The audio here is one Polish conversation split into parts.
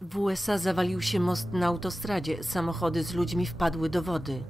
W USA zawalił się most na autostradzie. Samochody z ludźmi wpadły do wody.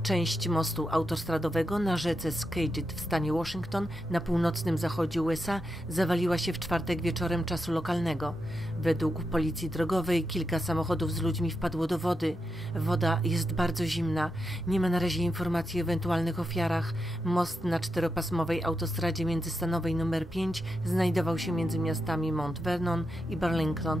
Część mostu autostradowego na rzece Skagit w stanie Washington na północnym zachodzie USA zawaliła się w czwartek wieczorem czasu lokalnego. Według policji drogowej kilka samochodów z ludźmi wpadło do wody. Woda jest bardzo zimna. Nie ma na razie informacji o ewentualnych ofiarach. Most na czteropasmowej autostradzie międzystanowej nr 5 znajdował się między miastami Mount Vernon i Burlington,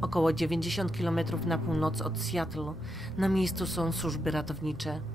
około 90 km na północ od Seattle. Na miejscu są służby ratownicze.